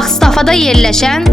Ağstafada yerləşən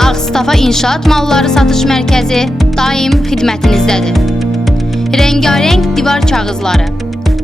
Ağstafa İnşaat Malları Satış Mərkəzi daim xidmətinizdədir. Rengarenk divar kağızları,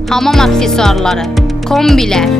hamam aksesuarları, kombilər,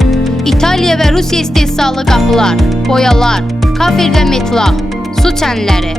İtaliya və Rusiya istehsalı qapılar, boyalar, kafer və metlaq, su çənləri,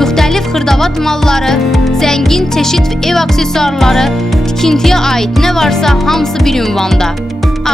müxtəlif xırdavat malları, zəngin çeşid ev aksesuarları, tikintiyə aid nə varsa hamısı bir ünvanda.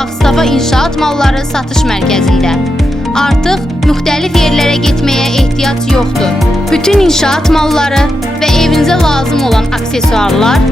Ağstafa İnşaat Malları Satış Mərkəzində. Artıq müxtəlif yerlərə getməyə ehtiyac yoxdur. Bütün inşaat malları və evinizə lazım olan aksesuarlar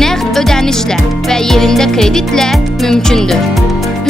nəqd ödənişlə və yerində kreditlə mümkündür.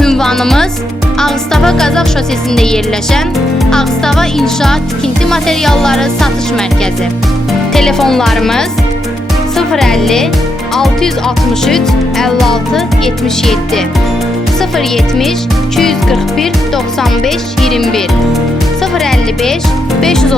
Ünvanımız Ağstafa Qazax şosesində yerləşən Ağstafa İnşaat Tikinti Materialları Satış Mərkəzi. Telefonlarımız 050 663 56 77 070 241 95 21 055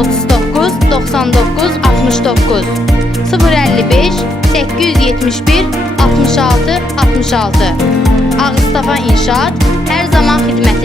539 99 69 055 871 66 66 Ağstafa İnşaat hər zaman xidmətinizdədir.